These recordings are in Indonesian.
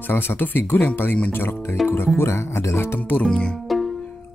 Salah satu figur yang paling mencolok dari kura-kura adalah tempurungnya.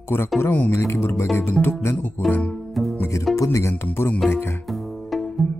Kura-kura memiliki berbagai bentuk dan ukuran, begitupun dengan tempurung mereka.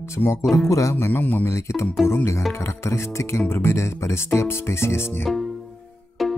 Semua kura-kura memang memiliki tempurung dengan karakteristik yang berbeda pada setiap spesiesnya.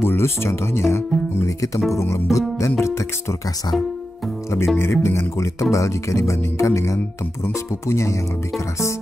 Bulus contohnya memiliki tempurung lembut dan bertekstur kasar. Lebih mirip dengan kulit tebal jika dibandingkan dengan tempurung sepupunya yang lebih keras.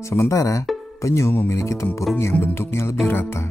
Sementara, penyu memiliki tempurung yang bentuknya lebih rata,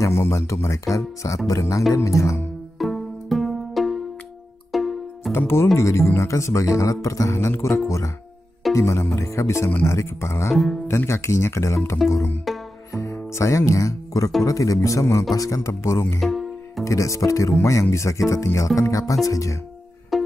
yang membantu mereka saat berenang dan menyelam. Tempurung juga digunakan sebagai alat pertahanan kura-kura di mana mereka bisa menarik kepala dan kakinya ke dalam tempurung. Sayangnya, kura-kura tidak bisa melepaskan tempurungnya. Tidak seperti rumah yang bisa kita tinggalkan kapan saja.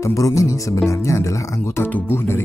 Tempurung ini sebenarnya adalah anggota tubuh dari.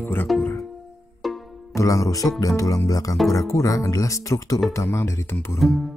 Tulang rusuk dan tulang belakang kura-kura adalah struktur utama dari tempurung.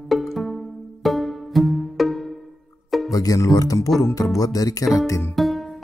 Bagian luar tempurung terbuat dari keratin,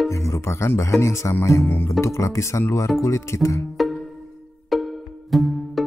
yang merupakan bahan yang sama yang membentuk lapisan luar kulit kita.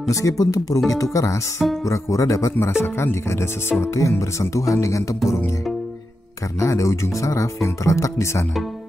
Meskipun tempurung itu keras, kura-kura dapat merasakan jika ada sesuatu yang bersentuhan dengan tempurungnya, karena ada ujung saraf yang terletak di sana.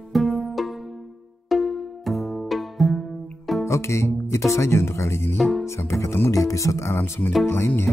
Oke, itu saja untuk kali ini. Sampai ketemu di episode Alam Semenit lainnya.